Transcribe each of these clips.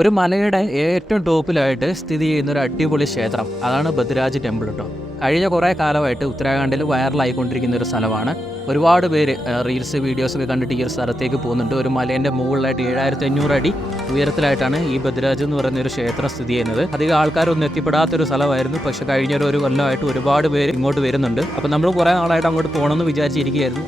ഒരു മലയുടെ ഏറ്റവും ടോപ്പിലായിട്ട് സ്ഥിതി ചെയ്യുന്ന ഒരു അടിപൊളി ക്ഷേത്രം. അതാണ് ബദ്രാജ് ടെമ്പിൾ കേട്ടോ കഴിഞ്ഞ കുറേ കാലമായിട്ട് ഉത്തരാഖണ്ഡിൽ വൈറലായിക്കൊണ്ടിരിക്കുന്ന ഒരു സ്ഥലമാണ് ഒരുപാട് പേര് റീൽസ് വീഡിയോസ് ഒക്കെ കണ്ടിട്ട് ഈ ഒരു സ്ഥലത്തേക്ക് പോകുന്നുണ്ട്. ഒരു മലേന്റെ മുകളിലായിട്ട് ഏഴായിരത്തി അഞ്ഞൂറ് അടി ഉയരത്തിലായിട്ടാണ് ഈ ബദ്രാജ് എന്ന് പറയുന്ന ഒരു ക്ഷേത്രം സ്ഥിതി ചെയ്യുന്നത്. അധികം ആൾക്കാരൊന്നും എത്തിപ്പെടാത്തൊരു സ്ഥലമായിരുന്നു. പക്ഷെ കഴിഞ്ഞ ഒരു ഒരു കൊല്ലമായിട്ട് ഒരുപാട് പേര് ഇങ്ങോട്ട് വരുന്നുണ്ട്. അപ്പോൾ നമ്മൾ കുറേ നാളായിട്ട് അങ്ങോട്ട് പോകണമെന്ന് വിചാരിച്ചിരിക്കുകയായിരുന്നു.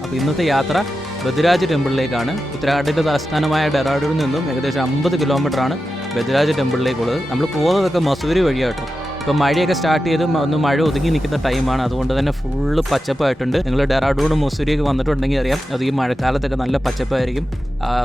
അപ്പോൾ ഇന്നത്തെ യാത്ര ബദ്രാജ് ടെമ്പിളിലേക്കാണ്. ഉത്തരാഖണ്ഡിന്റെ തലസ്ഥാനമായ ഡെറാഡൂരിൽ നിന്നും ഏകദേശം അമ്പത് കിലോമീറ്ററാണ് ബദ്രാജ് ടെമ്പിളിലേക്കുള്ളത്. നമ്മൾ പോകുന്നതൊക്കെ മസൂരി വഴിയാട്ടോ. ഇപ്പോൾ മഴയൊക്കെ സ്റ്റാർട്ട് ചെയ്ത് ഒന്ന് മഴ ഒതുങ്ങി നിൽക്കുന്ന ടൈമാണ് അതുകൊണ്ട് തന്നെ ഫുള്ള് പച്ചപ്പായിട്ടുണ്ട്. നിങ്ങൾ ഡെറാഡൂണും മുസൂരിയൊക്കെ വന്നിട്ടുണ്ടെങ്കിൽ അറിയാം. അത് ഈ മഴക്കാലത്തൊക്കെ നല്ല പച്ചപ്പായിരിക്കും.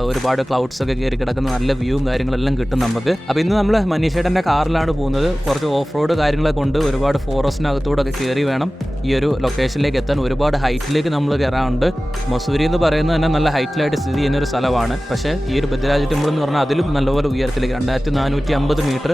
ഒരുപാട് ക്ലൗഡ്സ് ഒക്കെ കയറി കിടക്കുന്ന നല്ല വ്യൂവും കാര്യങ്ങളെല്ലാം കിട്ടും നമുക്ക്. അപ്പോൾ ഇന്ന് നമ്മൾ മനീഷേട്ടന്റെ കാറിലാണ് പോകുന്നത്. കുറച്ച് ഓഫ് റോഡ് കാര്യങ്ങളൊക്കെ കൊണ്ട് ഒരുപാട് ഫോറസ്റ്റിനകത്തൂടെ കയറി വേണം ഈ ഒരു ലൊക്കേഷനിലേക്ക് എത്താൻ. ഒരുപാട് ഹൈറ്റിലേക്ക് നമ്മൾ കയറാറുണ്ട് മസൂരി എന്ന് പറയുന്നത് തന്നെ നല്ല ഹൈറ്റിലായിട്ട് സ്ഥിതി ചെയ്യുന്ന ഒരു സ്ഥലമാണ്. പക്ഷേ ഈ ഒരു ബദ്രാജ് ടെമ്പിൾ എന്ന് പറഞ്ഞാൽ അതിലും നല്ലപോലെ ഉയരത്തിലേക്ക് രണ്ടായിരത്തി നാനൂറ്റി അമ്പത് മീറ്റർ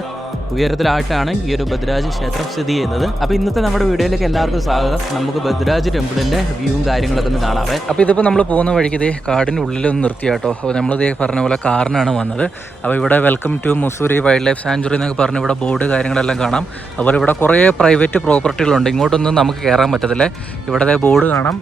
ഉയരത്തിലായിട്ടാണ് ഈ ഒരു ബദ്രാജ് ക്ഷേത്രം സ്ഥിതി ചെയ്യുന്നത്. അപ്പോൾ ഇന്നത്തെ നമ്മുടെ വീഡിയോയിലേക്ക് എല്ലാവർക്കും സ്വാഗതം. നമുക്ക് ബദ്രാജ് ടെമ്പിളിന്റെ വ്യൂവും കാര്യങ്ങളൊക്കെ ഒന്ന് കാണാവേ. അപ്പോൾ ഇതിപ്പോ നമ്മൾ പോകുന്ന വഴിക്ക് ഇതേ കാടിന്റെ ഉള്ളിലൊന്ന് നിർത്തിയാട്ടോ. അപ്പോൾ നമ്മളിതേ പറഞ്ഞ പോലെ കാറിനാണ് വന്നത്. അപ്പോൾ ഇവിടെ welcome to Mussoorie wildlife sanctuary എന്നൊക്കെ പറഞ്ഞ് ഇവിടെ ബോർഡ് കാര്യങ്ങളെല്ലാം കാണാം. അതുപോലെ ഇവിടെ കുറേ പ്രൈവറ്റ് പ്രോപ്പർട്ടികളുണ്ട് ഇങ്ങോട്ടൊന്നും നമുക്ക് കയറാൻ പറ്റത്തില്ല. ഇവിടെ ബോർഡ് കാണാം.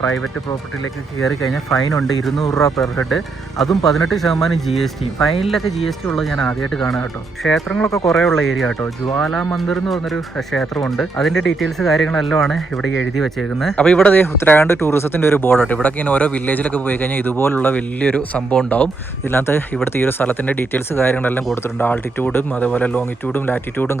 പ്രൈവറ്റ് പ്രോപ്പർട്ടിയിലേക്ക് കയറി കഴിഞ്ഞാൽ ഫൈൻ ഉണ്ട്. ഇരുന്നൂറ് രൂപ പെർ ഹെഡ് അതും പതിനെട്ട് ശതമാനം ജി എസ് ടി ഫൈനിലൊക്കെ ജി എസ് ടി ഉള്ളത് ഞാൻ ആദ്യമായിട്ട് കാണുക കേട്ടോ. ക്ഷേത്രങ്ങളൊക്കെ കുറേ ഉള്ള ഏരിയ കേട്ടോ ജ്വാല മന്ദിർ എന്ന് പറഞ്ഞൊരു ക്ഷേത്രമുണ്ട്. അതിന്റെ ഡീറ്റെയിൽസ് കാര്യങ്ങളെല്ലാം ആണ് ഇവിടെ എഴുതി വെച്ചേക്കുന്നത്. അപ്പോൾ ഇവിടെ ഉത്തരാഖണ്ഡ് ടൂറിസത്തിന്റെ ഒരു ബോർഡ് ഉണ്ട് ഇവിടെ ഇങ്ങനെ ഓരോ വില്ലേജിലൊക്കെ പോയി കഴിഞ്ഞാൽ ഇതുപോലുള്ള വലിയൊരു സംഭവം ഉണ്ടാവും. ഇതിനകത്ത് ഇവിടുത്തെ ഈ ഒരു സ്ഥലത്തിന്റെ ഡീറ്റെയിൽസ് കാര്യങ്ങളെല്ലാം കൊടുത്തിട്ടുണ്ട്. ആൾട്ടിറ്റ്യൂഡും അതേപോലെ ലോങ്ങിറ്റ്യൂഡും ലാറ്റിറ്റ്യൂഡും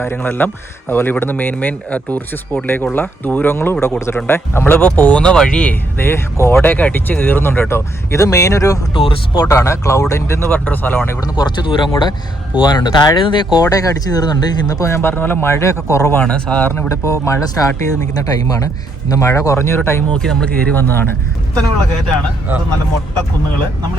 കാര്യങ്ങളെല്ലാം. അതുപോലെ ഇവിടുന്ന് മെയിൻ മെയിൻ ടൂറിസ്റ്റ് സ്പോട്ടിലേക്കുള്ള ദൂരങ്ങളും ഇവിടെ കൊടുത്തിട്ടുണ്ട്. നമ്മളിപ്പോൾ പോകുന്ന വഴിയേ ഇതേ കോടയൊക്കെ അടിച്ച് കയറുന്നുണ്ട് കേട്ടോ. ഇത് മെയിൻ ഒരു ടൂറിസ്റ്റ് സ്പോട്ടാണ് ക്ലൗഡന്റ് എന്ന് പറഞ്ഞൊരു സ്ഥലമാണ്. ഇവിടുന്ന് കുറച്ച് ദൂരം കൂടെ പോകാനുണ്ട് താഴെ നിന്ന് കോടയൊക്കെ അടിച്ച് കയറുന്നുണ്ട് ഇന്നിപ്പോൾ ഞാൻ പറഞ്ഞ പോലെ മഴയൊക്കെ കുറവാണ്. സാറിന് ഇവിടെ ഇപ്പോൾ മഴ സ്റ്റാർട്ട് ചെയ്ത് നിൽക്കുന്ന ടൈമാണ് ഇന്ന് മഴ കുറഞ്ഞൊരു ടൈം നോക്കി നമ്മൾ കയറി വന്നതാണ്. കുത്തനെയുള്ള കയറ്റാണ് നല്ല മൊട്ട കുന്നുകൾ നമ്മൾ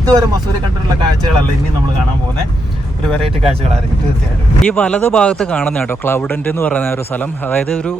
ഇതുവരെ മസൂരി കണ്ടിട്ടുള്ള കാഴ്ചകളല്ല ഇനി നമ്മൾ കാണാൻ പോകുന്നത് ഒരു വെറൈറ്റി കാഴ്ചകളായിരിക്കും തീർച്ചയായിട്ടും. ഈ വലത് ഭാഗത്ത് കാണുന്ന കേട്ടോ ക്ലൗഡന്റ് എന്ന് പറയുന്ന ഒരു സ്ഥലം. അതായത് ഒരു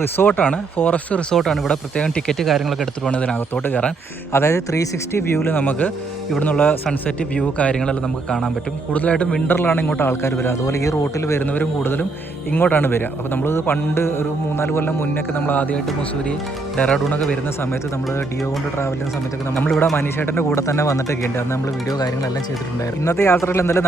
റിസോർട്ടാണ് ഫോറസ്റ്റ് റിസോർട്ടാണ് ഇവിടെ പ്രത്യേകം ടിക്കറ്റ് കാര്യങ്ങളൊക്കെ എടുത്തിട്ട് വേണം ഇതിനകത്തോട്ട് കയറാൻ. അതായത് ത്രീ സിക്സ്റ്റി വ്യൂവിൽ നമുക്ക് ഇവിടെ നിന്നുള്ള സൺസെറ്റ് വ്യൂ കാര്യങ്ങളെല്ലാം നമുക്ക് കാണാൻ പറ്റും. കൂടുതലായിട്ടും വിന്ററിലാണ് ഇങ്ങോട്ട് ആൾക്കാർ വരിക. അതുപോലെ ഈ റോട്ടിൽ വരുന്നവരും കൂടുതലും ഇങ്ങോട്ടാണ് വരിക. അപ്പോൾ നമ്മൾ പണ്ട് ഒരു മൂന്നാൽ കൊല്ലം മുന്നൊക്കെ നമ്മൾ ആദ്യമായിട്ട് മുസൂരി ഡെറാഡൂണൊക്കെ വരുന്ന സമയത്ത് നമ്മൾ ഡിയോ കൊണ്ട് ട്രാവൽ ചെയ്യുന്ന സമയത്തൊക്കെ നമ്മളിവിടെ മനീഷേട്ടന്റെ കൂടെ തന്നെ വന്നിട്ടൊക്കെ ഉണ്ട് അന്ന് നമ്മൾ വീഡിയോ കാര്യങ്ങളെല്ലാം ചെയ്തിട്ടുണ്ടായിരുന്നു. ഇന്നത്തെ യാത്രയിൽ എന്തായാലും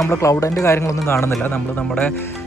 നമ്മൾ ക്ലൗഡിന്റെ കാര്യങ്ങളൊന്നും കാണുന്നില്ല. നമ്മൾ നമ്മുടെ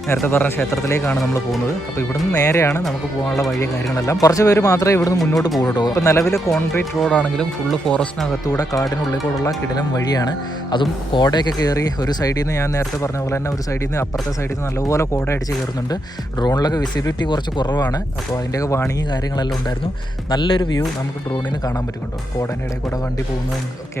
നേരത്തെ പറഞ്ഞ ക്ഷേത്രത്തിലേക്കാണ് നമ്മൾ പോകുന്നത്. അപ്പോൾ ഇവിടുന്ന് നേരെയാണ് നമുക്ക് പോകാനുള്ള വഴി കാര്യങ്ങളെല്ലാം. കുറച്ച് പേര് മാത്രമേ ഇവിടുന്ന് മുന്നോട്ട് പോകുള്ളൂ അപ്പോൾ നിലവിൽ കോൺക്രീറ്റ് റോഡാണെങ്കിലും ഫുള്ള് ഫോറസ്റ്റിനകത്തൂടെ കാടിനുള്ളിൽ കൂടെയുള്ള കിടലം വഴിയാണ്. അതും കോടയൊക്കെ കയറി ഒരു സൈഡിൽ നിന്ന് ഞാൻ നേരത്തെ പറഞ്ഞ പോലെ തന്നെ ഒരു സൈഡിൽ നിന്ന് അപ്പുറത്തെ സൈഡിൽ നിന്ന് നല്ലപോലെ കോട അടിച്ച് കയറുന്നുണ്ട്. ഡ്രോണിലൊക്കെ വിസിബിലിറ്റി കുറച്ച് കുറവാണ്. അപ്പോൾ അതിന്റെയൊക്കെ വാണിങ് കാര്യങ്ങളെല്ലാം ഉണ്ടായിരുന്നു. നല്ലൊരു വ്യൂ നമുക്ക് ഡ്രോണിന് കാണാൻ പറ്റും കേട്ടോ. കോടേന്റെ ഇടയിൽ കൂടെ വണ്ടി പോകുന്നതും ഒക്കെ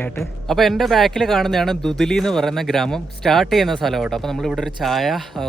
ആയിട്ട്. അപ്പോൾ എന്റെ ബാക്കിൽ കാണുന്നതാണ് ദുദിലി എന്ന് പറയുന്ന ഗ്രാമം. സ്റ്റാർട്ട് ചെയ്യുന്ന സ്ഥലം കേട്ടോ അപ്പോൾ നമ്മളിവിടെ ഒരു ചായ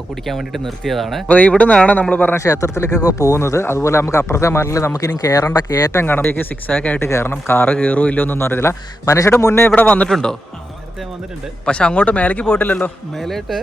കുടിക്കാൻ വേണ്ടിയിട്ട് നിർത്തിയതാണ്. അപ്പോൾ ഇവിടെ നിന്നാണ് നമ്മൾ പറഞ്ഞ ക്ഷേത്രത്തിലേക്കൊക്കെ പോകുന്നത്. അതുപോലെ നമുക്ക് അപ്പുറത്തെ മലയിൽ നമുക്കിനി കയറേണ്ട കയറ്റം കാണുമ്പോഴേക്ക് സിക്സ് ആക്ക് ആയിട്ട് കയറണം കാറ് കയറുമോ ഇല്ലയോ എന്നൊന്നും അറിയില്ല മനുഷ്യരുടെ മുന്നേ ഇവിടെ വന്നിട്ടുണ്ടോ? വന്നിട്ടുണ്ട്. പക്ഷെ അങ്ങോട്ട് മേലേക്ക് പോയിട്ടില്ലല്ലോ. മേലോട്ട്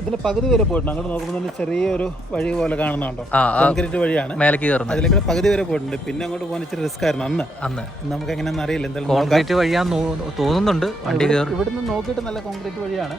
ഇതിന്റെ പകുതി വരെ പോയിട്ടുണ്ട്. അങ്ങോട്ട് നോക്കുമ്പോൾ തന്നെ ചെറിയൊരു വഴി പോലെ കാണുന്നുണ്ടോ? കോൺക്രീറ്റ് വഴിയാണ്. മേലേക്ക് കയറുന്നത്. അതിലേക്ക് പകുതി വരെ പോയിട്ടുണ്ട്. പിന്നെ അങ്ങോട്ട് പോകാൻ ഇച്ചിരി റിസ്ക് ആയിരുന്നു അന്ന്. അന്ന്. നമുക്ക് എങ്ങനെയാണെന്ന് അറിയില്ല. എന്തായാലും കോൺക്രീറ്റ് വഴിയാന്ന് തോന്നുന്നുണ്ട്. വണ്ടി കയറി. ഇവിടുന്ന് നോക്കിയിട്ട് നല്ല കോൺക്രീറ്റ് വഴിയാണ്.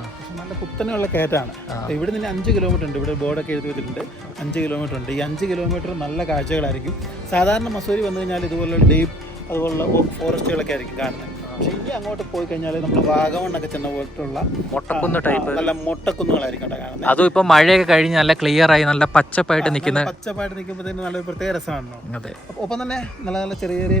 നല്ല കുത്തനെയുള്ള കയറ്റാണ്. ഇവിടെ നിന്ന് അഞ്ച് കിലോമീറ്റർ ഉണ്ട്. ഇവിടെ ബോർഡൊക്കെ എഴുതി വെച്ചിട്ടുണ്ട്. അഞ്ച് കിലോമീറ്റർ ഉണ്ട്. ഈ അഞ്ച് കിലോമീറ്റർ നല്ല കാഴ്ചകളായിരിക്കും. സാധാരണ മസൂരി വന്നു കഴിഞ്ഞാൽ ഇതുപോലുള്ള ഡീപ്പ് അതുപോലുള്ള ഫോറസ്റ്റുകളൊക്കെ ആയിരിക്കും കാണുന്നത്. പക്ഷെ അങ്ങോട്ട് പോയി കഴിഞ്ഞാൽ നമ്മൾ വാഗമണ്ണൊക്കെ ചെന്ന പോലത്തുള്ള മൊട്ടക്കുന്ന് ടൈപ്പ്. നല്ല മൊട്ടക്കുന്നുകളായിരിക്കും കാണുന്നത് അതും ഇപ്പൊ മഴയൊക്കെ കഴിഞ്ഞ് നല്ല ക്ലിയർ ആയി നല്ല പച്ചപ്പായിട്ട് നിൽക്കുന്ന പച്ചപ്പായിട്ട് നിൽക്കുമ്പോഴത്തേന് നല്ലൊരു പ്രത്യേക രസമാണല്ലോ. അതെ. ഒപ്പം തന്നെ നല്ല നല്ല ചെറിയ ചെറിയ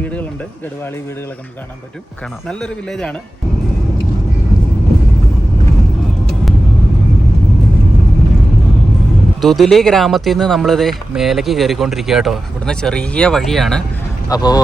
വീടുകളുണ്ട്. ഗഡ്വാളി വീടുകളൊക്കെ നമുക്ക് കാണാൻ പറ്റും. നല്ലൊരു വില്ലേജ് ആണ്. ദുദുലി ഗ്രാമത്തിൽ നിന്ന് നമ്മളിത് മേലേക്ക് കയറിക്കൊണ്ടിരിക്കുക കേട്ടോ ഇവിടുന്ന് ചെറിയ വഴിയാണ്. അപ്പോൾ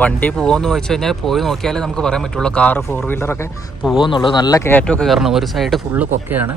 വണ്ടി പോകുമെന്ന് വെച്ച് കഴിഞ്ഞാൽ പോയി നോക്കിയാലേ നമുക്ക് പറയാൻ പറ്റുള്ളൂ. കാറ് ഫോർ വീലറൊക്കെ പോകുമെന്നുള്ളത് നല്ല കയറ്റമൊക്കെ കയറണം. ഒരു സൈഡ് ഫുള്ള് കൊക്കയാണ്.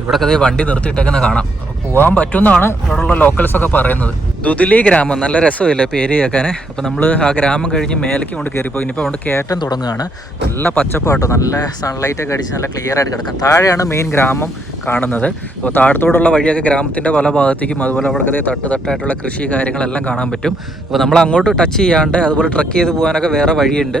ഇവിടെ കഥ വണ്ടി നിർത്തിയിട്ടേക്കുന്ന കാണാം. പോകാൻ പറ്റുമെന്നാണ് ഇവിടെയുള്ള ലോക്കൽസൊക്കെ പറയുന്നത്. ദുദുലി ഗ്രാമം. നല്ല രസമില്ലേ പേര് കേൾക്കാനേ? അപ്പോൾ നമ്മൾ ആ ഗ്രാമം കഴിഞ്ഞ് മേലേക്ക് കൊണ്ട് കയറിപ്പോയി ഇനിയിപ്പോൾ അതുകൊണ്ട് കയറ്റം തുടങ്ങുകയാണ്. നല്ല പച്ചപ്പാട്ടോ നല്ല സൺലൈറ്റൊക്കെ അടിച്ച് നല്ല ക്ലിയർ ആയിട്ട് കിടക്കാം. താഴെയാണ് മെയിൻ ഗ്രാമം കാണുന്നത്. അപ്പോൾ താഴത്തോടുള്ള വഴിയൊക്കെ ഗ്രാമത്തിന്റെ പല ഭാഗത്തേക്കും അതുപോലെ അവിടെ അതേ തട്ട് തട്ടായിട്ടുള്ള കൃഷി കാര്യങ്ങളെല്ലാം കാണാൻ പറ്റും. അപ്പോൾ നമ്മൾ അങ്ങോട്ട് ടച്ച് ചെയ്യാണ്ട് അതുപോലെ ട്രക്ക് ചെയ്ത് പോകാനൊക്കെ വേറെ വഴിയുണ്ട്.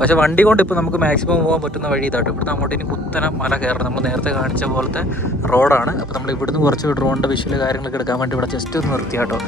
പക്ഷേ വണ്ടി കൊണ്ട് ഇപ്പോൾ നമുക്ക് മാക്സിമം പോകാൻ പറ്റുന്ന വഴി ഇതാട്ടോ. ഇവിടുന്ന് അങ്ങോട്ട് ഇനി കുത്തനെ മല കയറണം. നമ്മൾ നേരത്തെ കാണിച്ച പോലത്തെ റോഡാണ് അപ്പോൾ നമ്മൾ ഇവിടുന്ന് കുറച്ച് ഡ്രോണിന്റെ വിഷ്വൽ കാര്യങ്ങളൊക്കെ എടുക്കാൻ വേണ്ടി ഇവിടെ ജസ്റ്റ് ഒന്ന് നിർത്തിയാട്ടോ.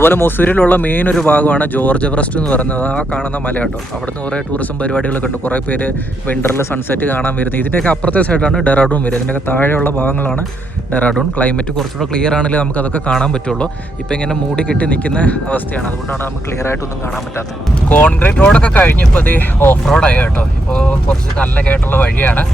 അതുപോലെ മൊസൂരിലുള്ള മെയിൻ ഒരു ഭാഗമാണ് ജോർജ് എവറസ്റ്റ് എന്ന് പറയുന്നത്. ആ കാണുന്ന മല കേട്ടോ. അവിടുന്ന് കുറേ ടൂറിസം പരിപാടികളൊക്കെ ഉണ്ട്. കുറേ പേര് വിന്ററിൽ സൺസെറ്റ് കാണാൻ വരുന്നത് ഇതിന്റെയൊക്കെ അപ്പുറത്തെ സൈഡാണ് ഡെറാഡൂൺ വരുന്നത് ഇതിന്റെയൊക്കെ താഴെയുള്ള ഭാഗങ്ങളാണ് ഡെറാഡൂൺ. ക്ലൈമറ്റ് കുറച്ചുകൂടെ ക്ലിയർ ആണെങ്കിൽ നമുക്ക് അതൊക്കെ കാണാൻ പറ്റുള്ളൂ. ഇപ്പോൾ ഇങ്ങനെ മൂടി കെട്ടി നിൽക്കുന്ന അവസ്ഥയാണ്. അതുകൊണ്ടാണ് നമുക്ക് ക്ലിയർ ആയിട്ടൊന്നും കാണാൻ പറ്റാത്തത്. കോൺക്രീറ്റ് റോഡൊക്കെ കഴിഞ്ഞ് ഇപ്പോൾ ഇത് ഓഫ് റോഡായി കേട്ടോ. ഇപ്പോൾ കുറച്ച് കല്ലൊക്കെ ആയിട്ടുള്ള വഴിയാണ്.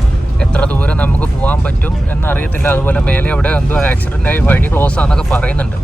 എത്ര ദൂരം നമുക്ക് പോകാൻ പറ്റും എന്നറിയത്തില്ല. അതുപോലെ മേലെ അവിടെ എന്തോ ആക്സിഡന്റ് ആയി വഴി ക്ലോസ് ആണെന്നൊക്കെ പറയുന്നുണ്ട്.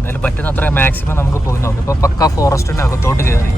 എന്തായാലും പറ്റുന്ന അത്രയും മാക്സിമം നമുക്ക് പോയി നോക്കാം. ഇപ്പോൾ പക്ക ഫോറസ്റ്റിന്റെ അകത്തോട്ട് കയറി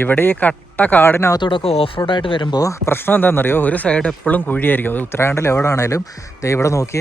ഇവിടെ ഈ കട്ട കാടിനകത്തൂടെ ഒക്കെ ഓഫ് റോഡായിട്ട് വരുമ്പോൾ പ്രശ്നം എന്താണെന്നറിയോ? ഒരു സൈഡ് എപ്പോഴും കുഴിയായിരിക്കും. അത് ഉത്തരാഖണ്ഡിൽ എവിടെ ആണെങ്കിലും ദേ ഇവിടെ നോക്കി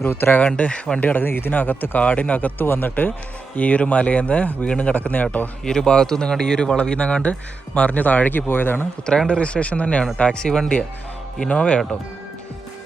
ഒരു ഉത്തരാഖണ്ഡ് വണ്ടി കിടക്കുന്ന. ഇതിനകത്ത് കാടിനകത്ത് വന്നിട്ട് ഈ ഒരു മലയിൽ നിന്ന് വീണ് കിടക്കുന്ന കേട്ടോ. ഈ ഒരു ഭാഗത്തു നിന്ന് കണ്ട് ഈ ഒരു വളവിൽ നിന്ന് കണ്ട് മറിഞ്ഞ് താഴേക്ക് പോയതാണ്. ഉത്തരാഖണ്ഡ് രജിസ്ട്രേഷൻ തന്നെയാണ്. ടാക്സി വണ്ടിയാണ് ഇന്നോവ കേട്ടോ.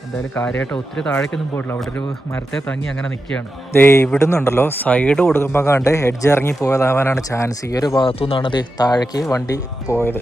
എന്തായാലും കാര്യമായിട്ട് ഒത്തിരി താഴേക്കൊന്നും പോയിട്ടില്ല. അവിടെ ഒരു മരത്തെ തങ്ങി അങ്ങനെ നിൽക്കുകയാണ്. ദേ ഇവിടുന്നുണ്ടല്ലോ. സൈഡ് കൊടുക്കുമ്പോൾ കണ്ട് എഡ്ജ് ഇറങ്ങി പോയതാവാനാണ് ചാൻസ് ഈ ഒരു ഭാഗത്തു നിന്നാണ് ദേ താഴേക്ക് വണ്ടി പോയത്.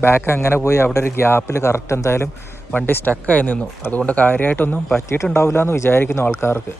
ബാക്ക് അങ്ങനെ പോയി. അവിടെ ഒരു ഗ്യാപ്പിൽ കറക്റ്റ് എന്തായാലും വണ്ടി സ്റ്റക്കായി നിന്നു. അതുകൊണ്ട് കാര്യമായിട്ടൊന്നും പറ്റിയിട്ടുണ്ടാവില്ല എന്ന് വിചാരിക്കുന്നു ആൾക്കാർക്ക്.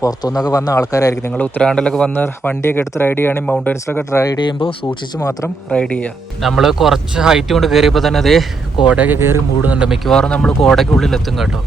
പുറത്തുനിന്നൊക്കെ വന്ന ആൾക്കാരായിരിക്കും. നിങ്ങൾ ഉത്തരാഖണ്ഡിലൊക്കെ വന്ന് വണ്ടിയൊക്കെ എടുത്ത് റൈഡ് ചെയ്യുകയാണെങ്കിൽ മൗണ്ടൻസിലൊക്കെ റൈഡ് ചെയ്യുമ്പോൾ സൂക്ഷിച്ച് മാത്രം റൈഡ് ചെയ്യുക. നമ്മൾ കുറച്ച് ഹൈറ്റ് കൊണ്ട് കയറിയപ്പോൾ തന്നെ അതേ കോടയൊക്കെ കയറി മൂടുന്നുണ്ട്. മിക്കവാറും നമ്മൾ കോടയ്ക്ക് ഉള്ളിൽ എത്തും കേട്ടോ.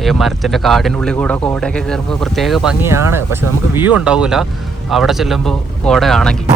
ഈ മരത്തിന്റെ കാടിന്റെ ഉള്ളിൽ കൂടെ കോടയൊക്കെ കയറുമ്പോൾ പ്രത്യേക ഭംഗിയാണ്. പക്ഷെ നമുക്ക് വ്യൂ ഉണ്ടാവില്ല അവിടെ ചെല്ലുമ്പോൾ കോടയാണെങ്കിൽ.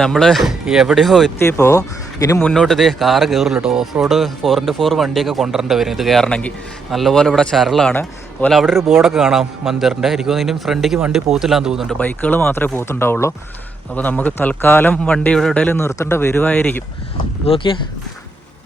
നമ്മൾ എവിടെയോ എത്തിയപ്പോൾ ഇനി മുന്നോട്ട് ഇതേ കാറ് കയറില്ല കേട്ടോ. Off road four into four വണ്ടിയൊക്കെ കൊണ്ടുവരേണ്ടി വരും. ഇത് കയറണമെങ്കിൽ. നല്ലപോലെ ഇവിടെ ചരളാണ്. അതുപോലെ അവിടെ ഒരു ബോർഡൊക്കെ കാണാം മന്ദിറിന്റെ. എനിക്ക് തോന്നുന്നു ഇതിനും ഫ്രണ്ടിക്ക് വണ്ടി പോകത്തില്ലാന്ന് തോന്നുന്നുണ്ട്. ബൈക്കുകൾ മാത്രമേ പോകത്തുണ്ടാവുള്ളൂ അപ്പോൾ നമുക്ക് തൽക്കാലം വണ്ടി ഇവിടെ ഇടയിൽ നിർത്തേണ്ട വരുമായിരിക്കും നോക്കിയേ.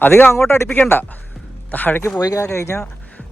അധികം അങ്ങോട്ട് അടുപ്പിക്കേണ്ട. താഴേക്ക് പോയി കഴിഞ്ഞാൽ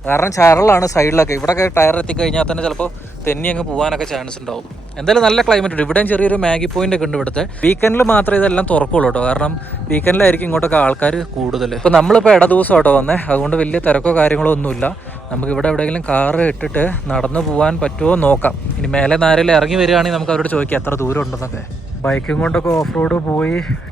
കാരണം ചരളാണ് സൈഡിലൊക്കെ. ഇവിടെയൊക്കെ ടയർ എത്തിക്കഴിഞ്ഞാൽ തന്നെ ചിലപ്പോൾ തെന്നി അങ്ങ് പോകാനൊക്കെ ചാൻസ് ഉണ്ടാവും. എന്തായാലും നല്ല ക്ലൈമറ്റ് ഉണ്ട്. ഇവിടെയും ചെറിയൊരു മാഗി പോയിന്റ് ഒക്കെ ഉണ്ട് ഇവിടുത്തെ. വീക്കെൻഡിൽ മാത്രമേ ഇതെല്ലാം തുറക്കുള്ളൂ കേട്ടോ. കാരണം വീക്കെൻഡിലായിരിക്കും ഇങ്ങോട്ടൊക്കെ ആൾക്കാർ കൂടുതൽ. ഇപ്പോൾ നമ്മളിപ്പോൾ ഇട ദിവസം കേട്ടോ വന്നേ. അതുകൊണ്ട് വലിയ തിരക്കോ കാര്യങ്ങളോ ഒന്നുമില്ല. നമുക്ക് ഇവിടെ എവിടെയെങ്കിലും കാറ് ഇട്ടിട്ട് നടന്നു പോകാൻ പറ്റുമോ നോക്കാം. ഇനി മേലെ നാരയിൽ ഇറങ്ങി വരികയാണെങ്കിൽ നമുക്ക് അവരോട് ചോദിക്കാം എത്ര ദൂരം ഉണ്ടെന്നൊക്കെ. ബൈക്കും കൊണ്ടൊക്കെ ഓഫ് റോഡ് പോയി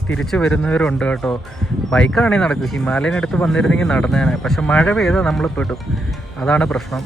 തിരിച്ചു വരുന്നവരുണ്ട് കേട്ടോ. ബൈക്കാണെങ്കിൽ നടക്കും. ഹിമാലയൻ അടുത്ത് വന്നിരുന്നെങ്കിൽ നടന്നേനെ. പക്ഷെ മഴ പെയ്താൽ നമ്മൾ പെടും. അതാണ് പ്രശ്നം.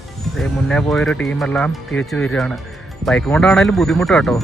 മുന്നേ പോയൊരു ടീമെല്ലാം തിരിച്ചു വരികയാണ്. ബൈക്ക് കൊണ്ടാണേലും ബുദ്ധിമുട്ട് കേട്ടോ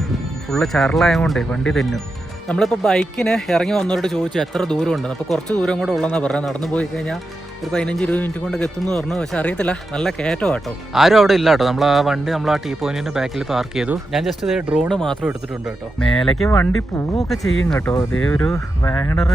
ഫുള്ള് ചരലായതുകൊണ്ടേ വണ്ടി തെന്നും. നമ്മളിപ്പോൾ ബൈക്കിന് ഇറങ്ങി വന്നവരോട് ചോദിച്ചു എത്ര ദൂരം ഉണ്ട് അപ്പോൾ കുറച്ച് ദൂരം കൂടെ ഉള്ളതെന്നാണ് പറഞ്ഞത്. നടന്നു പോയി കഴിഞ്ഞാൽ ഒരു പതിനഞ്ച് ഇരുപത് മിനിറ്റ് കൊണ്ടൊക്കെ എത്തുന്നു പറഞ്ഞു. പക്ഷെ അറിയത്തില്ല. നല്ല കയറ്റം കേട്ടോ ആരും അവിടെ ഇല്ല കേട്ടോ. നമ്മൾ ആ വണ്ടി നമ്മൾ ആ ടീ പോയിന്റിന്റെ ബാക്കിൽ പാർക്ക് ചെയ്തു. ഞാൻ ജസ്റ്റ് ഇതേ ഡ്രോണ് മാത്രം എടുത്തിട്ടുണ്ട് കേട്ടോ. മേലേക്ക് വണ്ടി പോവുകയൊക്കെ ചെയ്യും കേട്ടോ. ഇതേ ഒരു വാഗണർ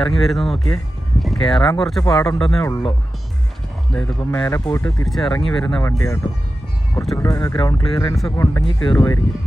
ഇറങ്ങി വരുന്നത് നോക്കിയേ. കയറാൻ കുറച്ച് പാടുണ്ടെന്നേ ഉള്ളൂ. ഇപ്പം മേലെ പോയിട്ട് തിരിച്ച് ഇറങ്ങി വരുന്ന വണ്ടിയാട്ടോ കുറച്ചുകൂടെ ഗ്രൗണ്ട് ക്ലിയറൻസ് ഒക്കെ ഉണ്ടെങ്കിൽ കയറുമായിരിക്കും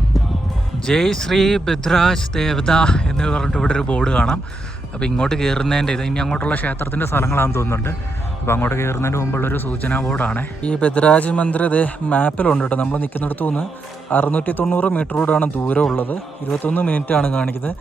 ജയ് ശ്രീ ബദ്രാജ് ദേവത എന്ന് പറഞ്ഞിട്ട് ഇവിടെ ഒരു ബോർഡ് കാണാം. അപ്പോൾ ഇങ്ങോട്ട് കയറുന്നതിന്റെ ഇത് ഇനി അങ്ങോട്ടുള്ള ക്ഷേത്രത്തിന്റെ സ്ഥലങ്ങളാണെന്ന് തോന്നുന്നുണ്ട്. അപ്പോൾ അങ്ങോട്ട് കയറുന്നതിന് മുമ്പുള്ളൊരു സൂചനാ ബോർഡാണ്. ഈ ബദ്രാജ് മന്ദിർ ഇത് മാപ്പിലുണ്ട് കേട്ടോ. നമ്മൾ നിൽക്കുന്നിടത്തു നിന്ന് അറുന്നൂറ്റി തൊണ്ണൂറ് മീറ്ററോടാണ് ദൂരം ഉള്ളത് ഇരുപത്തൊന്ന് മിനിറ്റ് ആണ് കാണിക്കുന്നത്.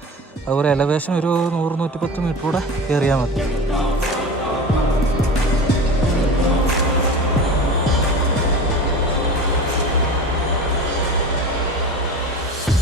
അതുപോലെ എലവേഷൻ ഒരു നൂറ് നൂറ്റി മീറ്റർ കൂടെ കയറിയാൽ മതി.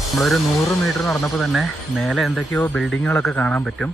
നമ്മളൊരു നൂറ് മീറ്റർ നടന്നപ്പോൾ തന്നെ മേലെ എന്തൊക്കെയോ ബിൽഡിങ്ങുകളൊക്കെ കാണാൻ പറ്റും.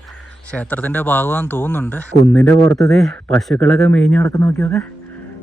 ക്ഷേത്രത്തിന്റെ ഭാഗമാണെന്ന് തോന്നുന്നുണ്ട്. കുന്നിന്റെ പുറത്തത് പശുക്കളൊക്കെ മേഞ്ഞ് നടക്കുന്ന നോക്കിയൊക്കെ.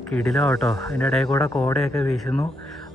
കിടിലോ കേട്ടോ അതിന്റെ ഇടയിൽ കൂടെ കോടയൊക്കെ വീശുന്നു.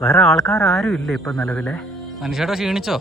വേറെ ആൾക്കാരും ഇല്ല ഇപ്പം നിലവിലെ. മനുഷ്യട്ടോ ക്ഷീണിച്ചോ?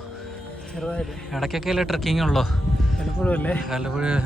ഇടയ്ക്കൊക്കെ അല്ലേ ട്രക്കിംഗ് ഉള്ളോ? പലപ്പോഴും അല്ലേ?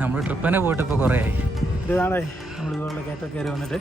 നമ്മൾ ട്രിപ്പ് തന്നെ പോയിട്ട് ഇപ്പോൾ കുറേ ആയി. ഒത്തിരി നമ്മൾ ഇതുപോലുള്ള കയറ്റം കയറി വന്നിട്ട്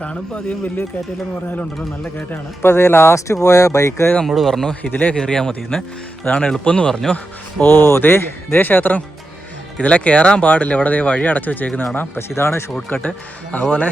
കാണുമ്പോൾ അധികം വലിയ കയറ്റമില്ലെന്ന് പറഞ്ഞാലുണ്ടല്ലോ നല്ല കയറ്റമാണ്. ഇപ്പോൾ അതേ ലാസ്റ്റ് പോയ ബൈക്ക് നമ്മൾ പറഞ്ഞു ഇതിലേ കയറിയാൽ മതി എന്ന് അതാണ് എളുപ്പമെന്ന് പറഞ്ഞു. ഓ ഇതേ ഇതേ ക്ഷേത്രം. ഇതിലെ കയറാൻ പാടില്ല. ഇവിടെ വഴി അടച്ചു വെച്ചേക്കുന്ന കാണാം. പക്ഷേ ഇതാണ് ഷോർട്ട് കട്ട് അതുപോലെ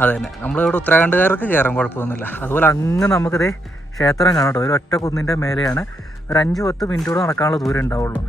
അതെ തന്നെ നമ്മളിവിടെ ഉത്തരാഖണ്ഡുകാർക്ക് കയറാൻ കുഴപ്പമൊന്നുമില്ല. അതുപോലെ അങ്ങ് നമുക്കിതേ ക്ഷേത്രം കാണാം ഒരു ഒറ്റ കുന്നിന്റെ മേലെയാണ്. ഒരു അഞ്ച് പത്ത് മിനിറ്റോട് നടക്കാനുള്ള ദൂരം ഉണ്ടാവുള്ളൂ.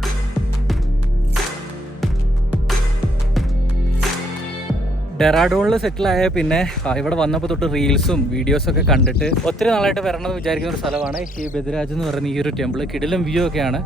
ഡെറാഡൂണിൽ സെറ്റിൽ ആയ പിന്നെ ഇവിടെ വന്നപ്പോൾ തൊട്ട് റീൽസും വീഡിയോസും ഒക്കെ കണ്ടിട്ട് ഒത്തിരി നാളായിട്ട് വരണമെന്ന് വിചാരിക്കുന്ന ഒരു സ്ഥലമാണ്. ഈ ബദിരാജ് എന്ന് പറയുന്ന ഈ ഒരു ടെമ്പിൾ കിടിലും വ്യൂ ഒക്കെയാണ്.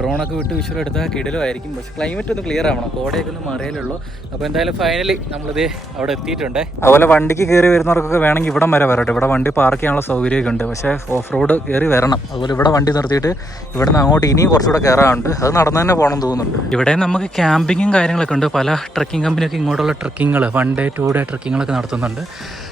ഡ്രോണൊക്കെ വിട്ട് വിഷ്വൽ എടുത്താൽ കിടിലുമായിരിക്കും പക്ഷെ ക്ലൈമറ്റ് ഒന്ന് ക്ലിയർ ആവണം. കോടയൊക്കെ ഒന്ന് മറിയലുള്ളൂ അപ്പോൾ എന്തായാലും ഫൈനലി നമ്മളിത് അവിടെ എത്തിയിട്ടുണ്ട്. അതുപോലെ വണ്ടിക്ക് കയറി വരുന്നവർക്കൊക്കെ വേണമെങ്കിൽ ഇവിടം വരെ വരട്ടെ. ഇവിടെ വണ്ടി പാർക്ക് ചെയ്യാനുള്ള സൗകര്യമൊക്കെ ഉണ്ട്. പക്ഷേ ഓഫ് റോഡ് കയറി വരണം. അതുപോലെ ഇവിടെ വണ്ടി നിർത്തിയിട്ട് ഇവിടെ നിന്ന് അങ്ങോട്ട് ഇനിയും കുറച്ചുകൂടെ കയറാറുണ്ട് അത് നടന്നു തന്നെ പോകണം തോന്നുന്നുണ്ട്. ഇവിടെ നമുക്ക് ക്യാമ്പിങ്ങും കാര്യങ്ങളൊക്കെ ഉണ്ട്. പല ട്രക്കിംഗ് കമ്പനിയൊക്കെ ഇങ്ങോട്ടുള്ള ട്രക്കിങ്ങുകൾ വൺ ഡേ ടു ഡേ ട്രക്കിങ്ങുകളൊക്കെ നടത്തുന്നുണ്ട്.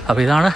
അപ്പോൾ ഇതാണ്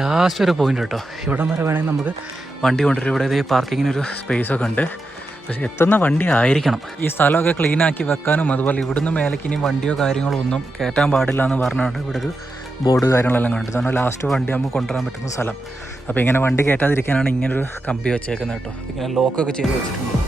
ലാസ്റ്റ് ഒരു പോയിന്റ് കേട്ടോ. ഇവിടം വരെ വേണമെങ്കിൽ നമുക്ക് വണ്ടി കൊണ്ടുവരും. ഇവിടെ ഇതേ പാർക്കിങ്ങിനൊരു സ്പേസ് ഒക്കെ ഉണ്ട്. പക്ഷെ എത്തുന്ന വണ്ടി ആയിരിക്കണം. ഈ സ്ഥലമൊക്കെ ക്ലീൻ ആക്കി വെക്കാനും അതുപോലെ ഇവിടുന്ന് മേലേക്ക് ഇനി വണ്ടിയോ കാര്യങ്ങളോ ഒന്നും കയറ്റാൻ പാടില്ല എന്ന് പറഞ്ഞുകൊണ്ട് ഇവിടെ ഒരു ബോർഡ് കാര്യങ്ങളെല്ലാം കണ്ടു തന്നെ ലാസ്റ്റ് വണ്ടി നമുക്ക് കൊണ്ടുവരാൻ പറ്റുന്ന സ്ഥലം. അപ്പോൾ ഇങ്ങനെ വണ്ടി കയറ്റാതിരിക്കാനാണ് ഇങ്ങനൊരു കമ്പി വെച്ചേക്കുന്നത് കേട്ടോ. ഇങ്ങനെ ലോക്കൊക്കെ ചെയ്ത് വെച്ചിട്ടുണ്ട്.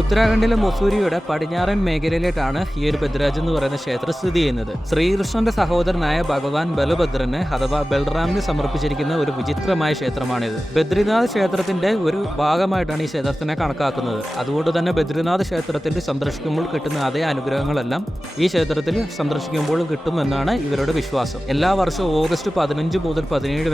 ഉത്തരാഖണ്ഡിലെ മൊസൂരിയുടെ പടിഞ്ഞാറൻ മേഖലയിലായിട്ടാണ് ഈ ഒരു ബദ്രാജ് എന്ന് പറയുന്ന ക്ഷേത്രം സ്ഥിതി ചെയ്യുന്നത്. ശ്രീകൃഷ്ണന്റെ സഹോദരനായ ഭഗവാൻ ബലഭദ്രന് അഥവാ ബൽറാമിന് സമർപ്പിച്ചിരിക്കുന്ന ഒരു വിചിത്രമായ ക്ഷേത്രമാണിത്. ബദ്രിനാഥ് ക്ഷേത്രത്തിന്റെ ഒരു ഭാഗമായിട്ടാണ് ഈ ക്ഷേത്രത്തിനെ കണക്കാക്കുന്നത്. അതുകൊണ്ട് തന്നെ ബദ്രിനാഥ് ക്ഷേത്രത്തിൽ സന്ദർശിക്കുമ്പോൾ കിട്ടുന്ന അതേ അനുഗ്രഹങ്ങളെല്ലാം ഈ ക്ഷേത്രത്തിൽ സന്ദർശിക്കുമ്പോഴും കിട്ടുമെന്നാണ് ഇവരുടെ വിശ്വാസം. എല്ലാ വർഷവും ഓഗസ്റ്റ് പതിനഞ്ച് മുതൽ പതിനേഴ്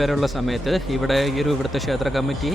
വരെയുള്ള സമയത്ത് ഇവിടെ ഈ ഒരു ഇവിടുത്തെ ക്ഷേത്ര കമ്മിറ്റി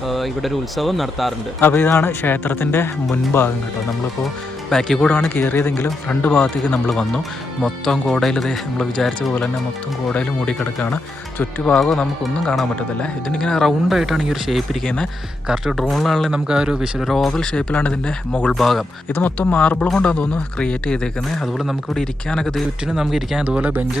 ഇവിടെ ഒരു ഉത്സവം നടത്താറുണ്ട്. അപ്പോൾ ഇതാണ് ക്ഷേത്രത്തിന്റെ മുൻഭാഗം കേട്ടോ. നമ്മളിപ്പോൾ ബാക്കിൽ കൂടാണ് കയറിയതെങ്കിലും ഫ്രണ്ട് ഭാഗത്തേക്ക് നമ്മൾ വന്നു. മൊത്തം കോടയിൽ ഇതേ നമ്മൾ വിചാരിച്ച പോലെ തന്നെ മൊത്തം കോടയിൽ മൂടിക്കിടക്കുകയാണ് ചുറ്റുഭാഗം നമുക്കൊന്നും കാണാൻ പറ്റത്തില്ല. ഇതിനിങ്ങനെ റൗണ്ടായിട്ടാണ് ഈ ഒരു ഷേപ്പ് ഇരിക്കുന്നത്. കറക്റ്റ് ഡ്രോണിലാണെങ്കിൽ നമുക്ക് ആ ഒരു വിശ്വ ഒരു ഓവൽ ഷേപ്പിലാണ് ഇതിന്റെ മുകൾ ഭാഗം. ഇത് മൊത്തം മാർബിൾ കൊണ്ടാണ് തോന്നുന്നു ക്രിയേറ്റ് ചെയ്തേക്കുന്നത് അതുപോലെ നമുക്കിവിടെ ഇരിക്കാനൊക്കെ ചുറ്റിനും നമുക്ക് ഇരിക്കാൻ ഇതുപോലെ ബെഞ്ച്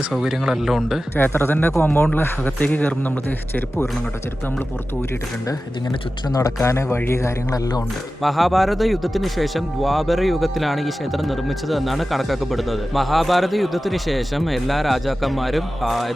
സൗകര്യങ്ങളെല്ലാം ഉണ്ട്. ക്ഷേത്രത്തിന്റെ കോമ്പൗണ്ടിൽ അകത്തേക്ക് കയറുമ്പോൾ നമ്മൾ ചെരുപ്പ് വരണം കേട്ടോ. ചെരുപ്പ് നമ്മൾ പുറത്ത് ഊരിയിട്ടിട്ടുണ്ട്. ഇതിങ്ങനെ ചുറ്റിനും നടക്കാൻ വഴി കാര്യങ്ങളെല്ലാം ഉണ്ട്. മഹാഭാരത യുദ്ധത്തിന് ശേഷം ദ്വാപര യുഗത്തിലാണ് ഈ ക്ഷേത്രം നിർമ്മിച്ചത് എന്നാണ് കണക്കാക്കപ്പെടുന്നത്. മഹാഭാരത യുദ്ധത്തിന് ശേഷം എല്ലാ രാജാക്കന്മാരും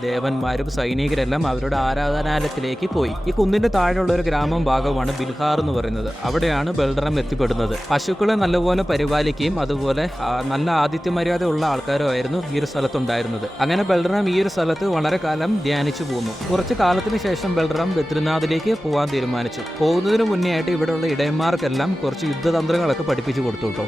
ദേവന്മാരും സൈനികരെല്ലാം അവരുടെ ആരാധനാലയത്തിലേക്ക് പോയി. ഈ കുന്നിന്റെ താഴെയുള്ള ഒരു ഗ്രാമം ഭാഗമാണ് ബിൽഹാർ എന്ന് പറയുന്നത്. അവിടെയാണ് ബൽറാം എത്തിപ്പെടുന്നത്. പശുക്കളെ നല്ലപോലെ പരിപാലിക്കുകയും അതുപോലെ നല്ല ആതിഥ്യ മര്യാദ ഉള്ള ആൾക്കാരുമായിരുന്നു ഈ ഒരു സ്ഥലത്തുണ്ടായിരുന്നത്. അങ്ങനെ ബൽറാം ഈ ഒരു സ്ഥലത്ത് വളരെ കാലം ധ്യാനിച്ചു പോന്നു. കുറച്ച് കാലത്തിന് ശേഷം ബൽറാം ബദ്രിനാഥിലേക്ക് പോകാൻ തീരുമാനിച്ചു. പോകുന്നതിന് മുന്നേ ആയിട്ട് ഇവിടെയുള്ള ഇടയന്മാർക്കെല്ലാം കുറച്ച് യുദ്ധതന്ത്രങ്ങളൊക്കെ പഠിപ്പിച്ചു കൊടുത്തു കേട്ടോ.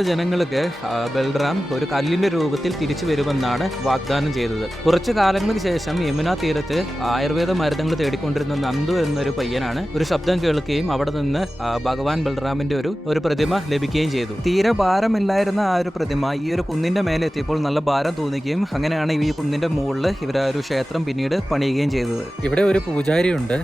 ജനങ്ങൾക്ക് ആ, ബൽറാം ഒരു കല്ലിന്റെ രൂപത്തിൽ തിരിച്ചു വരുമെന്നാണ് വാഗ്ദാനം ചെയ്തത്. കുറച്ചു കാലങ്ങൾക്ക് ശേഷം യമുന തീരത്ത് ആയുർവേദ മരുന്നുകൾ തേടിക്കൊണ്ടിരുന്ന നന്ദു എന്നൊരു പയ്യനാണ് ഒരു ശബ്ദം കേൾക്കുകയും അവിടെ നിന്ന് ഭഗവാൻ ബൽറാമിന്റെ ഒരു ഒരു പ്രതിമ ലഭിക്കുകയും ചെയ്തു. തീരെ ഭാരമില്ലായിരുന്ന ആ ഒരു പ്രതിമ ഈ ഒരു കുന്നിന്റെ മേലെ എത്തിയപ്പോൾ നല്ല ഭാരം തോന്നുകയും അങ്ങനെയാണ് ഈ കുന്നിന്റെ മുകളിൽ ഇവർ ആ ഒരു ക്ഷേത്രം പിന്നീട് പണിയുകയും ചെയ്തത്. ഇവിടെ ഒരു പൂജാരിയുണ്ട്.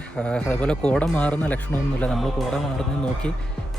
അതുപോലെ കോട മാറുന്ന ലക്ഷണമൊന്നുമില്ല. നമ്മൾ കോട മാറുന്നത് നോക്കി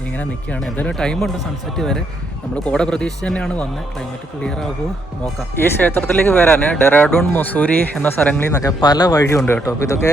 ഇങ്ങനെ നിൽക്കുകയാണ്. എന്തായാലും ടൈമുണ്ട് സൺസെറ്റ് വരെ. നമ്മൾ കോട പ്രതീക്ഷിച്ച് തന്നെയാണ് വന്നത്. ക്ലൈമറ്റ് ക്ലിയർ ആകുമോ നോക്കാം. ഈ ക്ഷേത്രത്തിലേക്ക് വരാൻ ഡെറാഡൂൺ മൊസൂരി എന്ന സ്ഥലങ്ങളിൽ നിന്നൊക്കെ പല വഴിയുണ്ട് കേട്ടോ. അപ്പോൾ ഇതൊക്കെ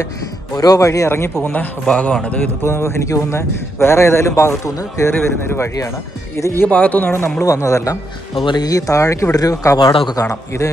ഓരോ വഴി ഇറങ്ങി പോകുന്ന ഭാഗമാണ്. ഭാഗമാണിത് ഇതിപ്പോൾ എനിക്ക് തോന്നുന്നത് വേറെ ഏതെങ്കിലും ഭാഗത്തുനിന്ന് കയറി വരുന്ന ഒരു വഴിയാണ്. ഇത് ഈ ഭാഗത്തു നിന്നാണ് നമ്മൾ വന്നതെല്ലാം. അതുപോലെ ഈ താഴേക്ക് ഇവിടെ ഒരു കവാടമൊക്കെ കാണാം. ഇത്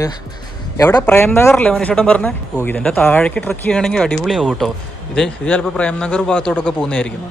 എവിടെ? പ്രേംനഗർ അല്ലേ മനുഷ്യട്ടൻ പറഞ്ഞേ? ഓ ഇതിന്റെ താഴേക്ക് ട്രക്ക് ചെയ്യുകയാണെങ്കിൽ അടിപൊളിയാവും കേട്ടോ. ഇത് ഇത് ചിലപ്പോൾ പ്രേംനഗർ ഭാഗത്തോട്ടൊക്കെ പോകുന്നതായിരിക്കും.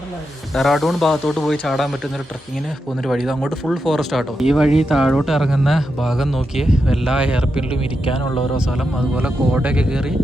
ഡെറാഡൂൺ ഭാഗത്തോട്ട് പോയി ചാടാൻ പറ്റുന്ന ഒരു ട്രക്കിങ്ങിന് പോകുന്നൊരു വഴി. ഇത് അങ്ങോട്ട് ഫുൾ ഫോറസ്റ്റ് ആട്ടോ. ഈ വഴി താഴോട്ട് ഇറങ്ങുന്ന ഭാഗം നോക്കി എല്ലാ എയർപിന്നിലും ഇരിക്കാനുള്ള ഓരോ സ്ഥലം അതുപോലെ കോടയൊക്കെ കയറി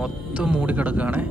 മൊത്തം മൂടിക്കിടക്കുകയാണ്.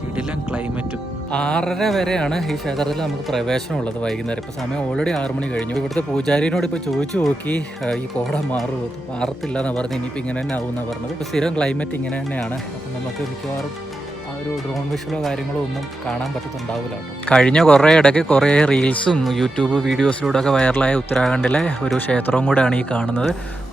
കിടിലം ക്ലൈമറ്റും ആറര വരെയാണ് ഈ ക്ഷേത്രത്തിൽ നമുക്ക് പ്രവേശനമുള്ളത് വൈകുന്നേരം. ഇപ്പോൾ സമയം ഓൾറെഡി ആറ് മണി കഴിഞ്ഞു. ഇവിടുത്തെ പൂജാരിനോട് ഇപ്പോൾ ചോദിച്ചു നോക്കി ഈ കോട മാറുമോ മാറത്തില്ല എന്നാണ് പറഞ്ഞത് ഇനിയിപ്പോൾ ഇങ്ങനെ തന്നെ ആവും എന്നാണ് പറഞ്ഞത്. ഇപ്പോൾ സ്ഥിരം ക്ലൈമറ്റ് ഇങ്ങനെ തന്നെയാണ്. അപ്പം നമുക്ക് മിക്കവാറും ആ ഒരു ഡ്രോൺ വിഷ്വലോ കാര്യങ്ങളോ ഒന്നും കാണാൻ പറ്റത്തുണ്ടാവില്ല കേട്ടോ. കഴിഞ്ഞ കുറേ ഇടയ്ക്ക് കുറേ റീൽസും യൂട്യൂബ് വീഡിയോസിലൂടെ ഒക്കെ വൈറലായ ഉത്തരാഖണ്ഡിലെ ഒരു ക്ഷേത്രവും കൂടെയാണ് ഈ കാണുന്നത്.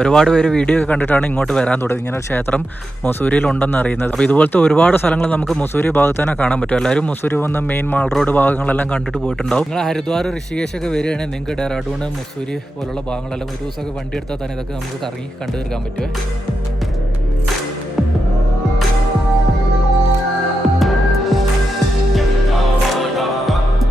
ഒരുപാട് പേര് വീഡിയോ ഒക്കെ കണ്ടിട്ടാണ് ഇങ്ങോട്ട് വരാൻ തുടങ്ങി. ഇങ്ങനെ ക്ഷേത്രം മൊസൂരിയിൽ ഉണ്ടെന്ന് അറിയുന്നത്. അപ്പോൾ ഇതുപോലത്തെ ഒരുപാട് സ്ഥലങ്ങൾ നമുക്ക് മൊസൂരി ഭാഗത്ത് തന്നെ കാണാൻ പറ്റും. എല്ലാവരും മൊസൂരി വന്ന മെയിൻ മാൾ റോഡ് ഭാഗങ്ങളെല്ലാം കണ്ടിട്ട് പോയിട്ടുണ്ടാവും. നിങ്ങൾ ഹരിദ്വാർ ഋഷികേശ് ഒക്കെ വരികയാണെങ്കിൽ നിങ്ങൾക്ക് ഡെറാഡൂണ് മൊസൂരി പോലുള്ള ഭാഗങ്ങളെല്ലാം ഒരു ദിവസമൊക്കെ വണ്ടി എടുത്താൽ തന്നെ ഇതൊക്കെ നമുക്ക് കറങ്ങി കണ്ടു തീർക്കാൻ പറ്റുമേ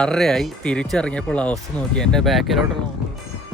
ആറരയായി തിരിച്ചിറങ്ങിയപ്പോൾ അവസ്ഥ നോക്കി. എന്റെ ബാക്കിലോട്ടുള്ള നോക്കി.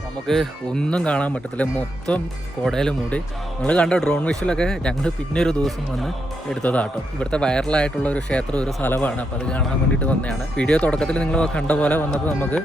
നമുക്ക് ഒന്നും കാണാൻ പറ്റത്തില്ല. മൊത്തം കുടയിൽ മൂടി. നിങ്ങൾ കണ്ട ഡ്രോൺ വിഷലൊക്കെ ഞങ്ങൾ പിന്നെ ഒരു ദിവസം വന്ന് എടുത്തതാട്ടോ. ഇവിടുത്തെ വൈറലായിട്ടുള്ള ഒരു ക്ഷേത്രം ഒരു സ്ഥലമാണ്. അപ്പോൾ അത് കാണാൻ വേണ്ടിയിട്ട് വന്നതാണ്. വീഡിയോ തുടക്കത്തിൽ നിങ്ങൾ കണ്ട പോലെ വന്നപ്പോൾ നമുക്ക്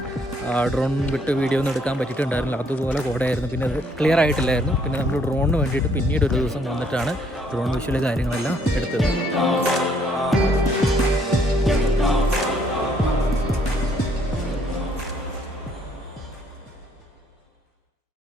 ഡ്രോൺ വിട്ട് വീഡിയോ ഒന്നും എടുക്കാൻ പറ്റിയിട്ടുണ്ടായിരുന്നില്ല. അതുപോലെ കോടയായിരുന്നു. പിന്നെ അത് ക്ലിയർ ആയിട്ടില്ലായിരുന്നു. പിന്നെ നമ്മൾ ഡ്രോണിന് വേണ്ടിയിട്ട് പിന്നീട് ഒരു ദിവസം വന്നിട്ടാണ് ഡ്രോൺ വിഷൽ കാര്യങ്ങളെല്ലാം എടുത്തത്.